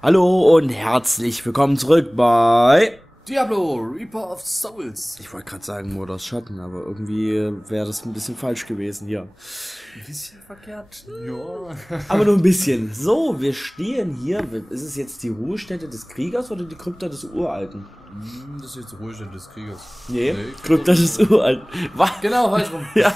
Hallo und herzlich willkommen zurück bei Diablo, Reaper of Souls. Ich wollte gerade sagen Modus Schatten, aber irgendwie wäre das ein bisschen falsch gewesen hier. Ein bisschen verkehrt. Ja. Aber nur ein bisschen. So, wir stehen hier. Ist es jetzt die Ruhestätte des Kriegers oder die Krypta des Uralten? Hm, Das ist jetzt die Ruhestätte des Kriegers. Nee, Krypta des Uralten. Was? Genau, falsch rum. Ja.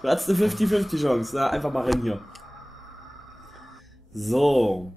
Du hast eine 50-50 Chance. Na, einfach mal rein hier. So.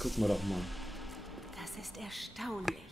Gucken wir doch mal. Das ist erstaunlich.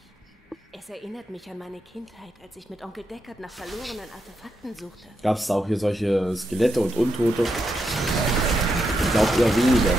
Es erinnert mich an meine Kindheit, als ich mit Onkel Deckard nach verlorenen Artefakten suchte. Gab es da auch hier solche Skelette und Untote? Ich glaube eher weniger.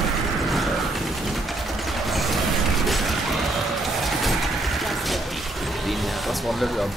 Das war ein Level up.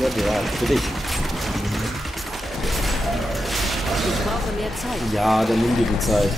Ja, ja, für dich. Ich brauche mehr Zeit. Ja, dann nimm dir die Zeit.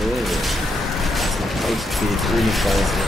So. Das macht echt viel, ohne Scheiße.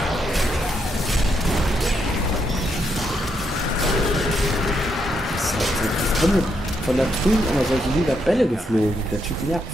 Das kommen von da drüben immer solche lila Bälle geflogen. Der Typ nervt.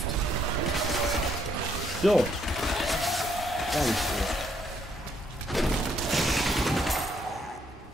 So. Gar nicht so.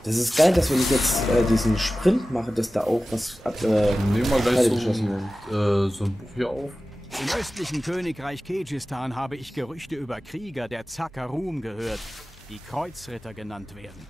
Das ist geil, dass wenn ich jetzt äh, diesen Sprint mache, dass da auch was ab, äh, Nehmen wir gleich so, ein, äh, so ein Buch hier auf. Im östlichen Königreich Kyrgyzstan habe ich Gerüchte über Krieger der Zakarum gehört, die Kreuzritter genannt werden.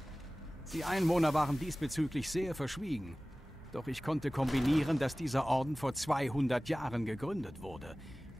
Die Einwohner waren diesbezüglich sehr verschwiegen. Doch ich konnte kombinieren, dass dieser Orden vor 200 Jahren gegründet wurde.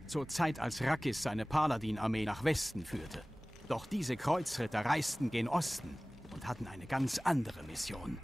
Zur Zeit, als Rakis seine Paladin-Armee nach Westen führte. Doch diese Kreuzritter reisten gen Osten und hatten eine ganz andere Mission.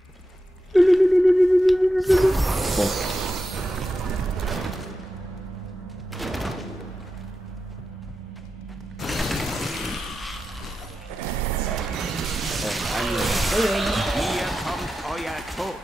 Hier kommt euer Tod.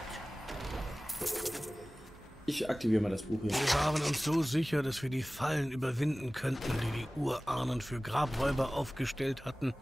Ich aktiviere mal das Buch hier. Wir waren uns so sicher, dass wir die Fallen überwinden könnten, die die Urahnen für Grabräuber aufgestellt hatten.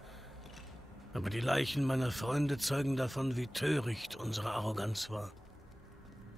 Aber die Leichen meiner Freunde zeugen davon, wie töricht unsere Arroganz war.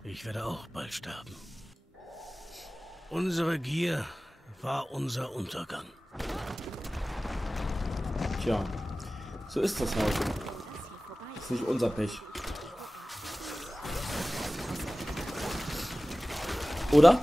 Ich werde auch bald sterben. Unsere Gier war unser Untergang. Tja, so ist das halt. Ist nicht unser Pech. Oder?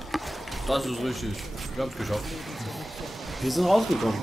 Das ist richtig. Wir haben es geschafft. Wir sind rausgekommen.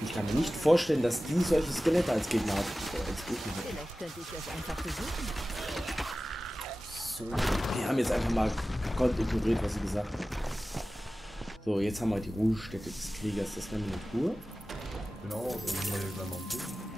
Ich kann mir nicht vorstellen, dass die solche Skelette als Gegner hat. Äh, Als Gegner. So. Wir haben jetzt einfach mal gekonnt ignoriert, was sie gesagt hat. So, jetzt haben wir die Ruhestätte des Kriegers. Das nennen wir Natur. Genau, dann sind wir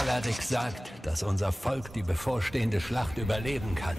Aladik sagt, dass unser Volk die bevorstehende Schlacht überleben kann.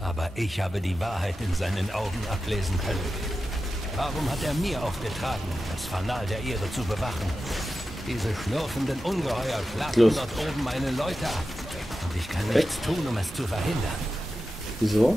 Aber ich habe die Wahrheit in seinen Augen ablesen können. Warum hat er mir aufgetragen, das Fanal der Ehre zu bewachen? Diese schlurfenden Ungeheuer schlachten Los. dort oben meine Leute ab. Und ich kann nichts tun, um es zu verhindern. Wieso?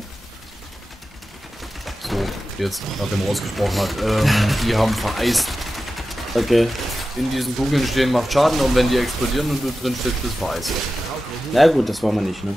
So, jetzt, nachdem er ausgesprochen hat. Ähm, die haben vereist. Okay. In diesen Kugeln stehen, macht Schaden und wenn die explodieren und du drin steht, bist du vereist. Na gut, das wollen wir nicht, ne?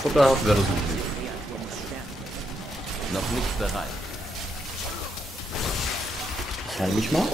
Von daher wäre das nicht. Noch nicht bereit. Ich heile mich mal.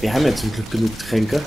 Wir haben ja zum Glück genug Tränke.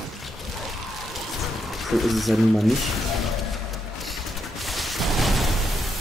So ist es ja nun mal nicht.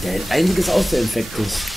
Der hält einiges aus, der Infektus.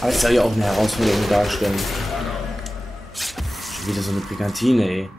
Aber es soll ja auch eine Herausforderung darstellen. Schon wieder so eine Brigantine, ey.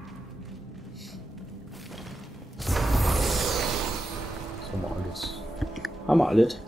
Das haben wir alles. Haben wir alles?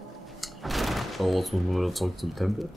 So, jetzt müssen wir wieder zurück zum Tempel.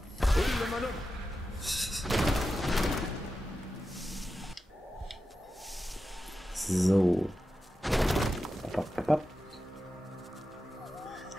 So.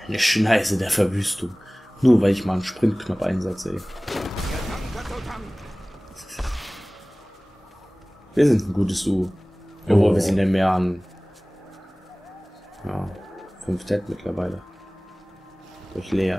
Eine Schneise der Verwüstung. Nur weil ich mal einen Sprintknopf einsetze, ey. Wir sind ein gutes Du. Obwohl, wir sind ja mehr an... Ja, 5 Tet mittlerweile. Durch Lea.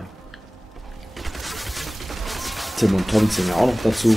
Tim und Tom zählen ja auch noch dazu.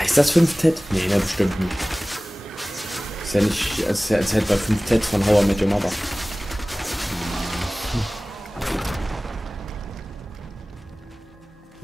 Heißt das 5 Tet? Nee, ne, bestimmt nicht. Ist ja nicht, ja als hätte bei 5 Tet von How I Met Your Mother.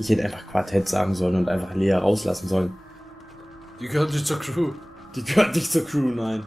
Ich hätte einfach Quartett sagen sollen und einfach Lea rauslassen sollen. Die gehört nicht zur Crew. Die gehört nicht zur Crew, nein.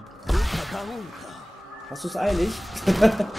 Hast du es eilig?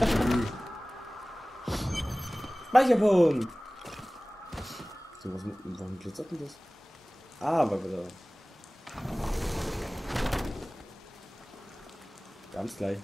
Speicherpunkt! So, was mit, warum glitzert denn das? Ah, weil wir da. Ganz gleich.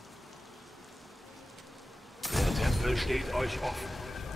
Der Tempel steht euch offen.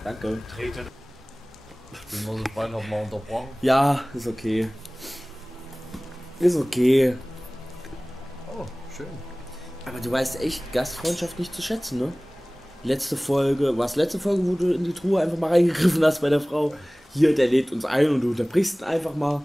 Danke. Tretet Bin wir so frei noch mal unterbrochen. Ja, ist okay. Ist okay. Oh, schön. Aber du weißt echt Gastfreundschaft nicht zu schätzen, ne? Letzte Folge, was letzte Folge, wo du in die Truhe einfach mal reingegriffen hast bei der Frau. Hier, der lädt uns ein und du unterbrichst ihn einfach mal.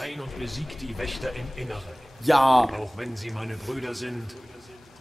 ein und besiegt die Wächter im Inneren. Ja, Auch wenn sie meine Brüder sind,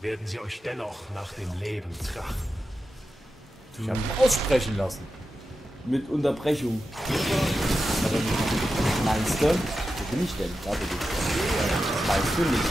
werden sie euch dennoch nach dem Leben trachten. Ich habe ihn aussprechen lassen. Mit Unterbrechung. Meinst du? Wo bin ich denn? Da bin ich. Das weißt du nicht.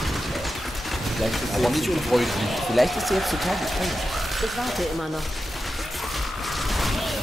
Vielleicht ist Aber nicht unfreundlich. Vielleicht ist sie jetzt total gefangen. Ich warte immer noch.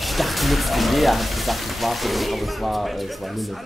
Ich dachte jetzt, die Lea hat gesagt, ich warte, aber es war, äh, es war. Ein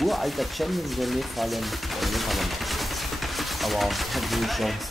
uralter Champion der Nephalem. Äh, Nephalem. Aber hat die Chance.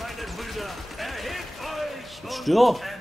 Meine Brüder, erhebt euch! Stirb!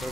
Du.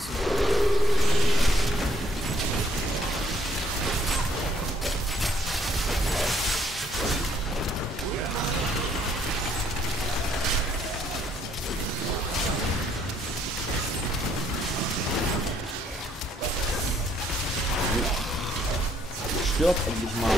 Stirb endlich mal.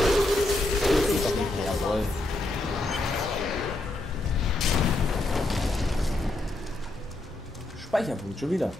Jawohl. Speicherpunkt, schon wieder.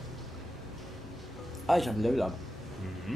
Ah, ich habe ein Level up.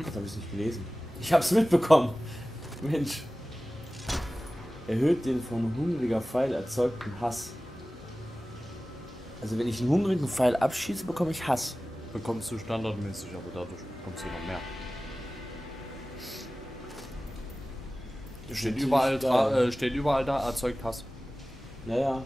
Das habe ich nicht gelesen. Ich habe es mitbekommen. Mensch. Erhöht den von hungriger Pfeil erzeugten Hass. Also wenn ich einen hungrigen Pfeil abschieße, bekomme ich Hass. Bekommst du standardmäßig, aber dadurch bekommst du noch mehr. Steht überall, da, äh, steht überall da, erzeugt Hass. Naja.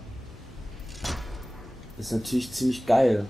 Ist natürlich ziemlich geil.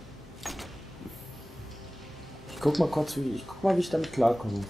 Guck mal kurz, wie ich guck mal, wie ich damit klarkomme.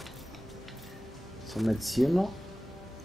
Was haben wir jetzt hier noch?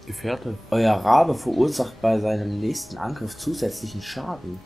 Gefährte. Euer Rabe verursacht bei seinem nächsten Angriff zusätzlichen Schaden.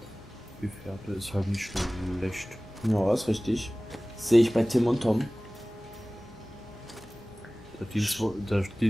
Gefährte ist halt nicht schlecht. Ja, ist richtig. Sehe ich bei Tim und Tom. Der dient, zwar,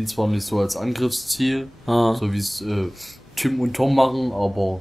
zwar nicht so als Angriffsziel, Ah. so wie es äh, Tim und Tom machen, aber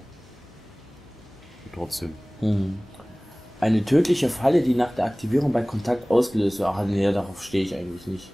trotzdem. Hm. Eine tödliche Falle, die nach der Aktivierung bei Kontakt ausgelöst wird. Ach nee, darauf stehe ich eigentlich nicht.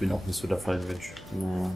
Bin auch nicht so der Fallenmensch. Naja.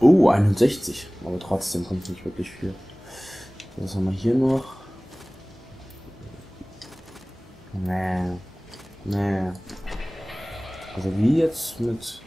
Oh, 61. Aber trotzdem kommt nicht wirklich viel. Was haben wir hier noch? Nee. Nee. Also wie jetzt mit...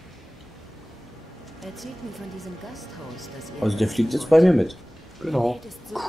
Erzählt mir von diesem Gasthaus, das ihr... Also der fliegt jetzt bei mir mit. Genau.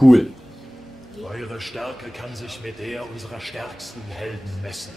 Cool. Eure Stärke kann sich mit der unserer stärksten Helden messen.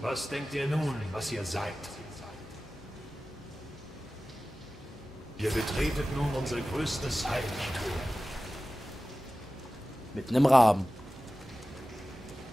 Was denkt ihr nun, was ihr seid? Ihr betretet nun unser größtes Heiligtum. Mit einem Raben.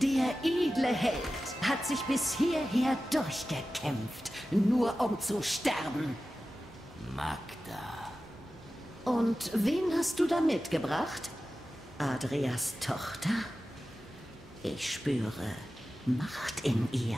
Der edle Held hat sich bis hierher durchgekämpft, nur um zu sterben. Magda. Und wen hast du da mitgebracht? Adrias Tochter? Ich spüre Macht in ihr.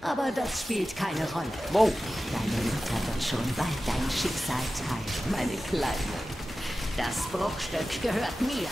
Aber das spielt keine Rolle. Wow. Deine Mutter wird schon bald dein Schicksal teilen, meine Kleine. Das Bruchstück gehört mir.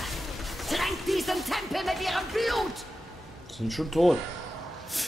Tränkt diesen Tempel mit ihrem Blut! Sind schon tot.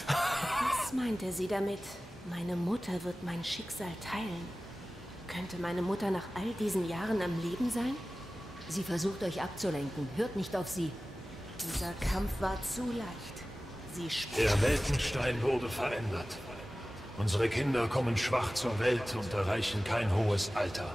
Was meinte sie damit? Meine Mutter wird mein Schicksal teilen. Könnte meine Mutter nach all diesen Jahren am Leben sein? Sie versucht euch abzulenken. Hört nicht auf sie. Dieser Kampf war zu leicht. Sie Der Weltenstein wurde verändert. Unsere Kinder kommen schwach zur Welt und erreichen kein hohes Alter.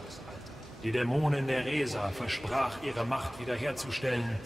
Die Dämonin Neresa versprach, ihre Macht wiederherzustellen,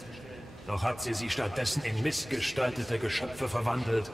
doch hat sie sie stattdessen in missgestaltete Geschöpfe verwandelt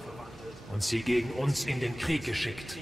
und sie gegen uns in den Krieg geschickt.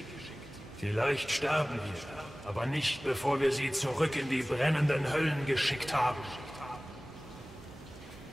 Vielleicht sterben wir, aber nicht bevor wir sie zurück in die brennenden Höllen geschickt haben.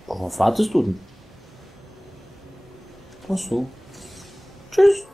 Worauf wartest du denn? Ach so. Tschüss.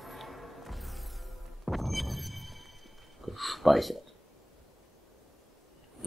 Gespeichert.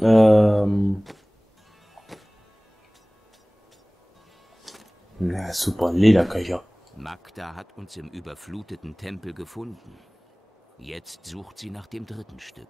Ähm. Na super, Lederköcher. Magda hat uns im überfluteten Tempel gefunden. Jetzt sucht sie nach dem dritten Stück.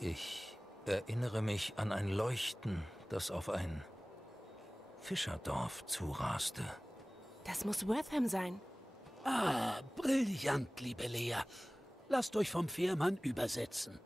Ich erinnere mich an ein Leuchten, das auf ein Fischerdorf zuraste. Das muss Wortham sein. Ah, brillant, liebe Lea. Lasst euch vom Fährmann übersetzen.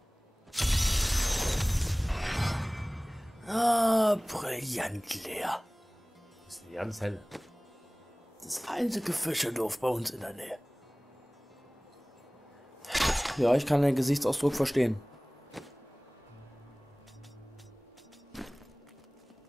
Ah, brillant leer. Das ist ganz hell. Das einzige Fischerdorf bei uns in der Nähe. Ja, ich kann den Gesichtsausdruck verstehen.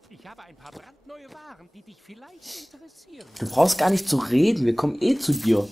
Ich habe ein paar brandneue Waren, die dich vielleicht interessieren. Du brauchst gar nicht zu reden, wir kommen eh zu dir.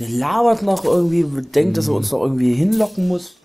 Der labert noch irgendwie, denkt, dass er uns noch irgendwie hinlocken muss.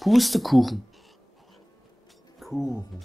Pustekuchen. Kuchen.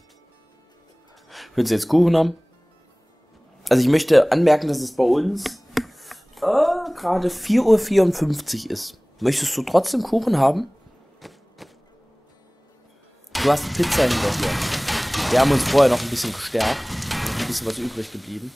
Willst du jetzt Kuchen haben? Also ich möchte anmerken, dass es bei uns äh, gerade 4.54 Uhr ist. Möchtest du trotzdem Kuchen haben? Du hast Pizza hinter dir. Wir haben uns vorher noch ein bisschen gestärkt. Ein bisschen was übrig geblieben.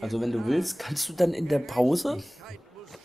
Also wenn du willst, kannst du dann in der Pause,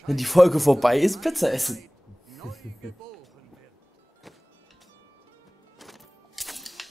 wenn die Folge vorbei ist, Pizza essen.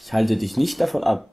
Ich halte dich nicht davon ab.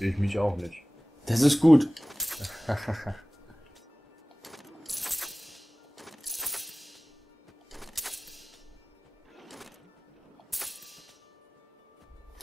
Ich mich auch nicht. Das ist gut.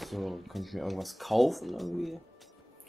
so, kann ich mir irgendwas kaufen irgendwie?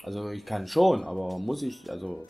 Also ich kann schon, aber muss ich, also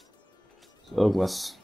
so irgendwas.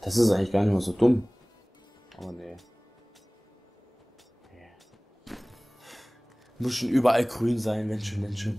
Das ist eigentlich gar nicht mal so dumm. Aber nee. nee. Muss schon überall grün sein, wenn schon, wenn schon.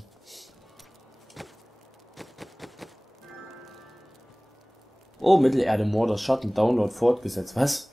Oh, Mittelerde Mordor Schatten Download fortgesetzt. Was?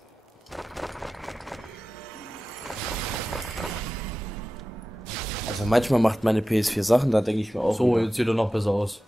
Also manchmal macht meine PS4 Sachen, da denke ich mir auch. So, immer, jetzt sieht er noch besser aus.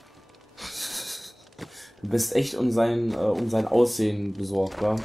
Du bist echt um sein, äh, um sein Aussehen besorgt, wa?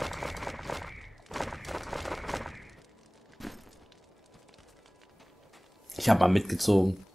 Ich habe mal mitgezogen.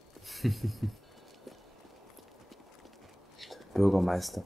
Bürgermeister.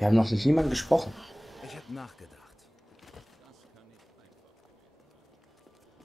Wir haben noch mit niemandem gesprochen. Ich habe nachgedacht.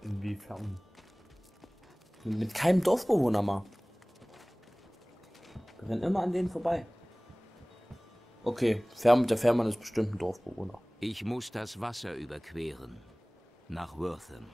Inwiefern? Mit keinem Dorfbewohner mal. Wir rennen immer an denen vorbei. Okay, Fähr der Fährmann ist bestimmt ein Dorfbewohner. Ich muss das Wasser überqueren. Nach Wortham.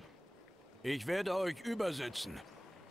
Ich werde euch übersetzen.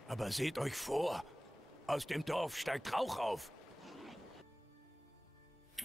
Aber seht euch vor. Aus dem Dorf steigt Rauch auf.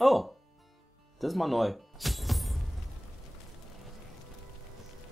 Oh, das ist mal neu.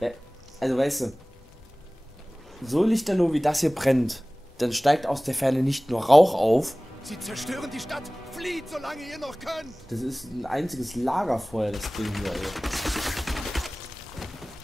Äh, Also weißt du, so lichterloh wie das hier brennt, dann steigt aus der Ferne nicht nur Rauch auf, Sie zerstören die Stadt. Flieht, solange ihr noch könnt. das ist ein einziges Lagerfeuer, das Ding hier. Ey.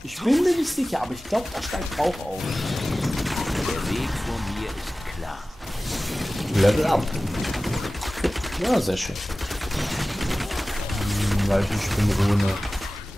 Ich bin mir nicht sicher, aber ich glaube, da steigt Rauch auf. Der Weg vor mir ist klar. Level up. Ja, sehr schön. Hm, Leichenspin Rune.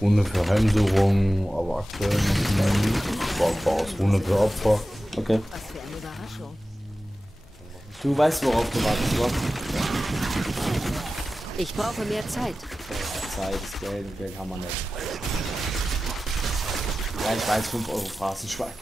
Rune für Heimsuchung, aber aktuell noch nicht. War aus Rune für Opfer. Okay. Was für eine Überraschung. Du weißt, worauf du wartest, wa? Ich brauche mehr Zeit. Zeit ist Geld und Geld haben wir nicht. Ja, ich weiß, 5 Euro Phrasenschwein.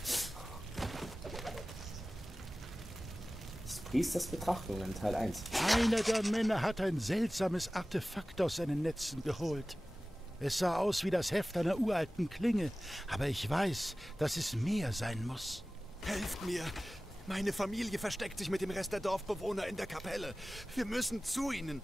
Priesters Betrachtungen, Teil 1. Einer der Männer hat ein seltsames Artefakt aus seinen Netzen geholt. Es sah aus wie das Heft einer uralten Klinge, aber ich weiß, dass es mehr sein muss. Helft mir! Meine Familie versteckt sich mit dem Rest der Dorfbewohner in der Kapelle. Wir müssen zu ihnen.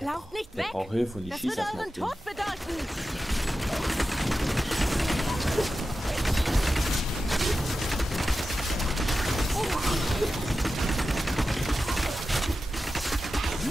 Lauft nicht Der weg! braucht Hilfe und die Das würde das euren. Tod bedeuten!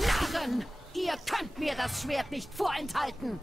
Narren! Ihr könnt mir das Schwert nicht vorenthalten!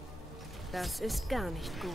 Das ist gar nicht gut.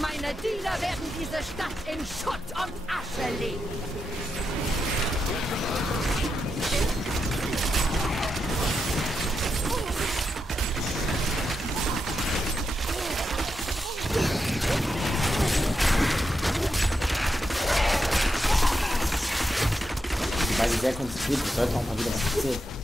Meine Diener werden diese Stadt in Schutt und Asche legen. Die beiden sehr konzentriert, ich sollte auch mal wieder was erzählen.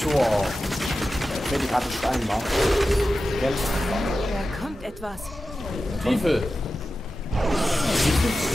Sure. Ich fällt gerade ein Stein, wa? Da kommt etwas. Stiefel.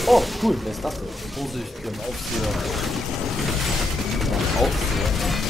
Oh, cool, wer ist das denn? Vorsicht, wir haben Aufseher.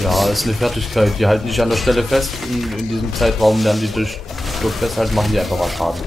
Ja, ist eine Fertigkeit. Die halten dich an der Stelle fest. In, in diesem Zeitraum lernen die dich dort festhalten, machen die einfach mal Schaden.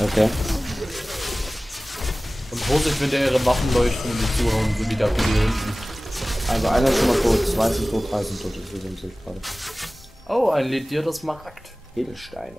Okay. Und Vorsicht, wenn der ihre Waffen leuchten und die zuhauen, so wie da viele hier hinten. Also einer ist schon mal tot, zwei sind tot, drei sind tot. Das ist sich gerade. Oh, ein ledierter Smaragd. Edelsteine.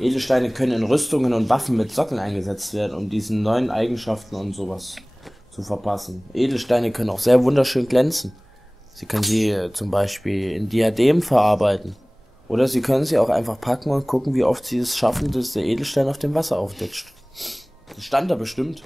Edelsteine können in Rüstungen und Waffen mit Sockeln eingesetzt werden, um diesen neuen Eigenschaften und sowas zu verpassen. Edelsteine können auch sehr wunderschön glänzen. Sie können sie äh, zum Beispiel in Diadem verarbeiten. Oder Sie können sie auch einfach packen und gucken, wie oft Sie es schaffen, dass der Edelstein auf dem Wasser aufditscht. Das stand da bestimmt.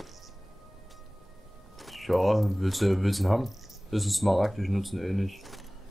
Ja, willst du, willst du ihn haben? Das ist ein Smaragd, ich nutze ihn eh nicht.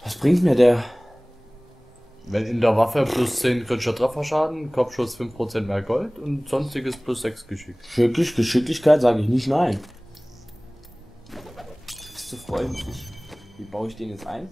Was bringt mir der? Wenn in der Waffe plus 10 kritischer Trefferschaden, Kopfschuss 5% mehr Gold und sonstiges plus 6 Geschick. Geschicklich, Geschicklichkeit sage ich nicht nein. Bist du freundlich? Wie baue ich den jetzt ein?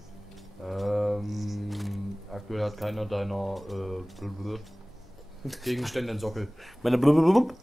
Ähm, aktuell hat keiner deiner äh, Gegenstände einen Sockel. Meine Blub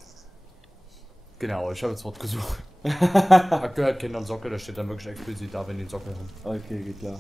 Genau, ich habe das Wort gesucht. aktuell hat keiner einen Sockel, da steht dann wirklich explizit da, wenn die einen Sockel haben. Okay, geht klar.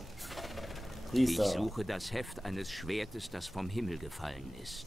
Ich Priester. suche das Heft eines Schwertes, das vom Himmel gefallen ist.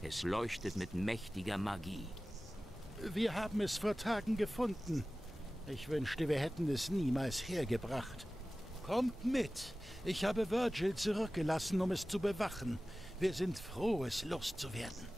Es leuchtet mit mächtiger Magie. Wir haben es vor Tagen gefunden. Ich wünschte, wir hätten es niemals hergebracht. Kommt mit. Ich habe Virgil zurückgelassen, um es zu bewachen. Wir sind froh, es loszuwerden.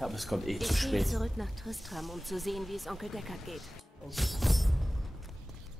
Aber es kommt eh Ich zu gehe spät. zurück nach Tristram, um zu sehen, wie es Onkel Deckard geht.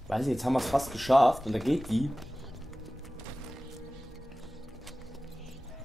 Weiß ich, jetzt haben wir es fast geschafft und da geht die.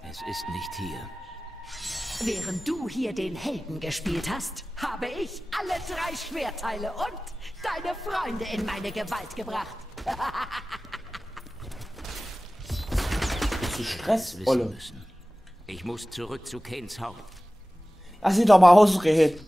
Es ist nicht hier. Während du hier den Helden gespielt hast, habe ich alle drei Schwerteile und deine Freunde in meine Gewalt gebracht. Zu Stress, Wissen Olle. müssen. Ich muss zurück zu Kanes Haus. Lass sie doch mal ausreden.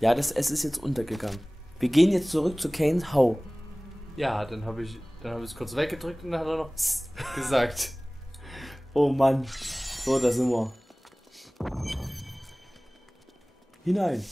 Ja, das S ist jetzt untergegangen. Wir gehen jetzt zurück zu Kane's Hau. Ja, dann habe ich dann habe ich es kurz weggedrückt und dann hat er noch gesagt. Oh Mann. So, da sind wir. Hinein.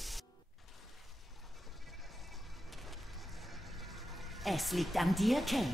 Es liegt an dir, Kane.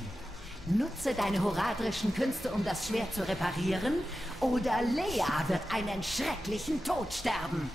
Nutze deine horadrischen Künste, um das Schwert zu reparieren, oder Lea wird einen schrecklichen Tod sterben.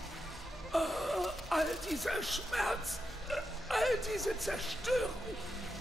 All dieser Schmerz, äh, all diese Zerstörung.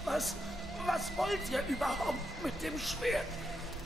Was, was wollt ihr überhaupt mit dem Schwert?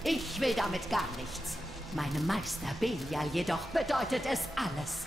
Ich will damit gar nichts. Meinem Meister Belial jedoch bedeutet es alles.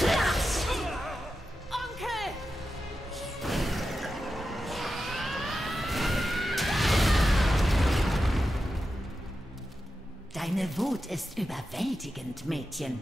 Onkel! Deine Wut ist überwältigend, Mädchen.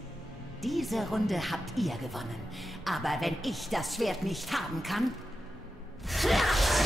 Diese Runde habt ihr gewonnen. Aber wenn ich das Schwert nicht haben kann,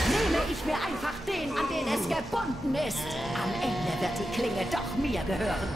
nehme ich mir einfach den, an den es gebunden ist. Am Ende wird die Klinge doch mir gehören.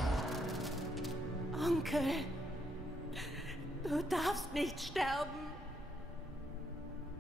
Onkel! Du darfst nicht sterben!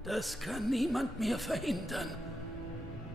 Das kann niemand mehr verhindern.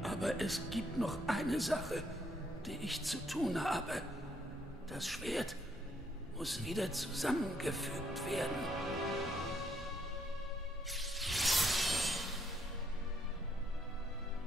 Aber es gibt noch eine Sache, die ich zu tun habe. Das Schwert muss wieder zusammengefügt werden.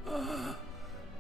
Ah,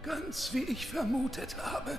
ganz wie ich vermutet habe.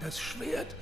Das Schwert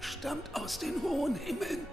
stammt aus den hohen Himmeln.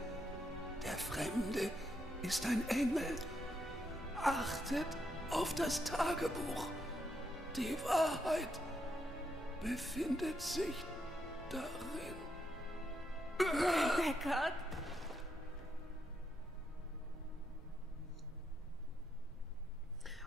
Der Fremde ist ein Engel. Achtet auf das Tagebuch. Die Wahrheit befindet sich darin. Deckard!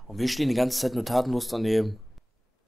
Und wir stehen die ganze Zeit nur tatenlos daneben.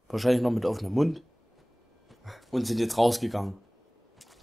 Wahrscheinlich noch mit offenem Mund. Und sind jetzt rausgegangen.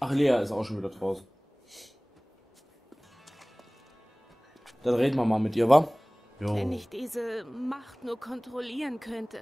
Ach, Lea ist auch schon wieder draußen. Dann reden wir mal mit ihr, wa? Jo. Wenn ich diese Macht nur kontrollieren könnte,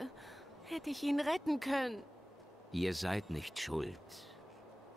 hätte ich ihn retten können. Ihr seid nicht schuld.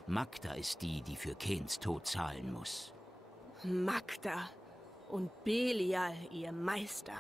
Magda ist die, die für Kens Tod zahlen muss. Magda und Belial, ihr Meister.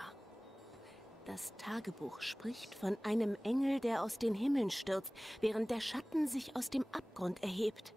Das Tagebuch spricht von einem Engel, der aus den Himmeln stürzt, während der Schatten sich aus dem Abgrund erhebt.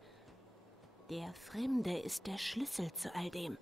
Der Fremde ist der Schlüssel zu all dem.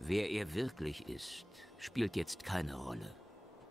Wer er wirklich ist, spielt jetzt keine Rolle.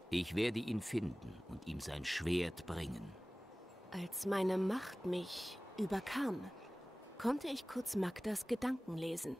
Ich werde ihn finden und ihm sein Schwert bringen. Als meine Macht mich überkam, konnte ich kurz Magdas Gedanken lesen.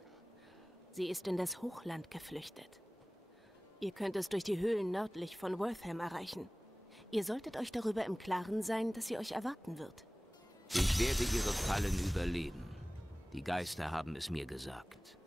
Sie ist in das Hochland geflüchtet. Ihr könnt es durch die Höhlen nördlich von Wortham erreichen. Ihr solltet euch darüber im Klaren sein, dass sie euch erwarten wird. Ich werde ihre Fallen überleben. Die Geister haben es mir gesagt.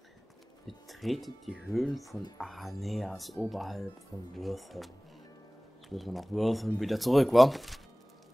Betretet die Höhlen von Aeneas oberhalb von Wortham. Jetzt müssen wir nach Wortham wieder zurück, wa?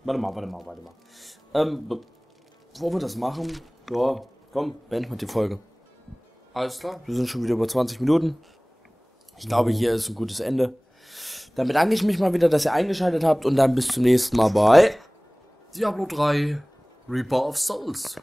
Warte mal, warte mal, warte mal. Ähm, be- bevor wir das machen, ja, komm, beenden wir die Folge. Alles klar. Wir sind schon wieder über 20 Minuten. Ich glaube, hier ist ein gutes Ende. Dann bedanke ich mich mal wieder, dass ihr eingeschaltet habt und dann bis zum nächsten Mal bei Diablo 3 Reaper of Souls.